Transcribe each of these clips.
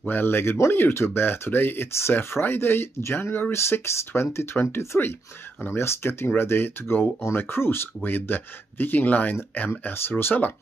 Well, uh, good morning, YouTube. Uh, today it's uh, Friday, January 6, 2023, and I'm just getting ready to go on a cruise with Viking Line MS Rosella.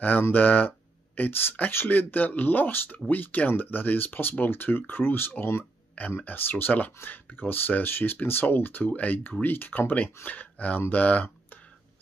And uh, it's actually the last weekend that it is possible to cruise on MS Rosella because uh, she's been sold to a Greek company. And uh,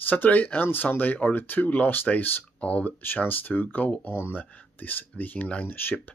Saturday and Sunday are the two last days of chance to go on this Viking Line ship.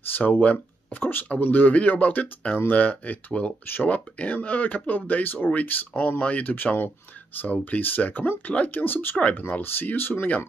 So, um, of course, I will do a video about it and uh, it will show up in a couple of days or weeks on my YouTube channel. So please uh, comment, like and subscribe and I'll see you soon again.